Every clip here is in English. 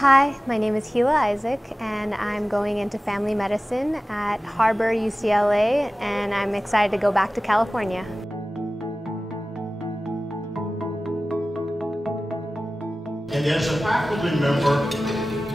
Hi, my name is Hila Isaac and I'm going into family medicine at Harbor UCLA and I'm excited to go back to California. And as a faculty member,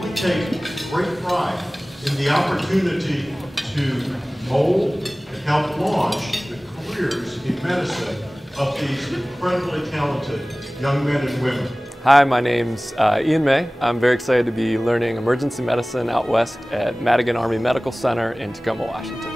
we take great pride in the opportunity to mold and help launch the careers in medicine of these incredibly talented young men and women. Hi, my name's uh, Ian May. I'm very excited to be learning emergency medicine out west at Madigan Army Medical Center in Tacoma, Washington.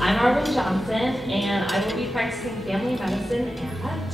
I'm Arwen Johnson, and I will be practicing family medicine at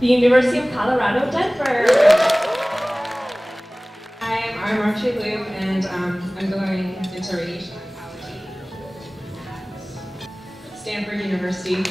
the University of Colorado, Denver. Hi, I'm Archie Luke, and um, I'm going into radiation oncology at Stanford University.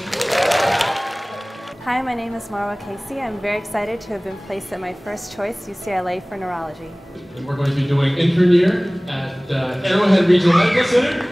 Hi, my name is Marwa Casey. I'm very excited to have been placed at my first choice, UCLA, for neurology. And we're going to be doing intern year at uh, Arrowhead Regional Medical Center.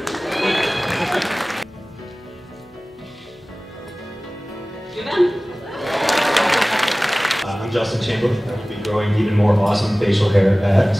Uh, I'm Justin Chamber. I will be growing even more awesome facial hair at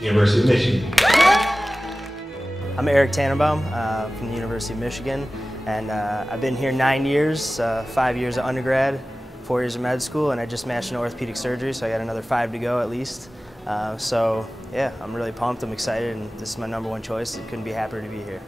University of Michigan. I'm Eric Tannenbaum uh, from the University of Michigan, and uh, I've been here nine years, uh, five years of undergrad, four years of med school, and I just matched in orthopedic surgery, so I got another five to go at least. Uh, so yeah, I'm really pumped, I'm excited, and this is my number one choice. I couldn't be happier to be here.